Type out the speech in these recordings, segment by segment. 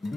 Everybody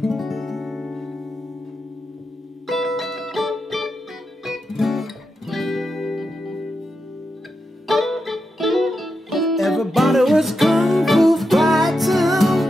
was kung fu fighting.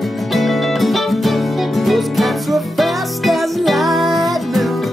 Those cats were fast as lightning.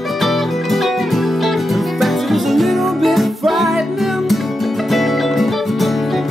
In fact, it was a little bit frightening.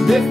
They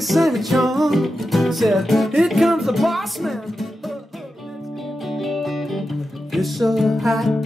a sandwich on. Said, here comes the boss man. You're so hot,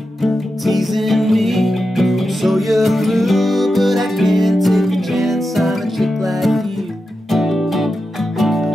teasing me. So you're blue, but I can't take a chance on a chick like you.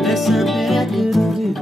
There's something I could do.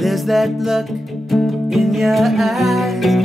There's that look in your eyes.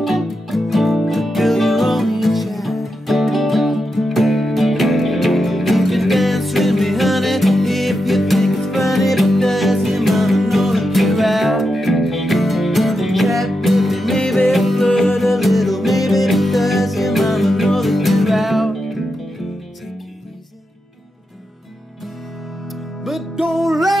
but don't let